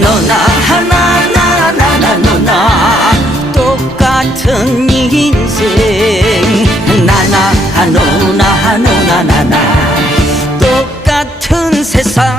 너나 하나 나 나나 너나 똑같은 인생. 나나 너나 너나 나나. 똑같은 세상.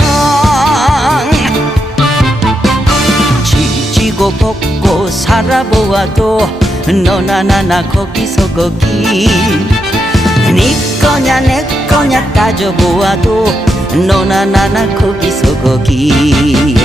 지지고 볶고 살아보아도 너나 나나 거기서 거기. 네 거냐 내 거냐 따져보아도 너나 나나 거기서 거기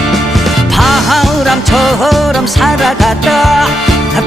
바람처럼 살아가다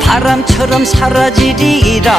바람처럼 사라지리라.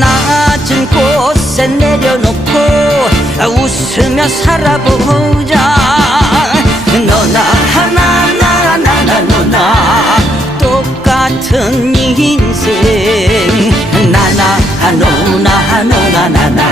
낮은 곳에 내려놓고 웃으며 살아보자. 너나 하나 나나 너나 똑같은 인생. 나나 너나 너나 나나.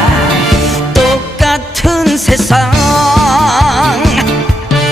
똑같은 세상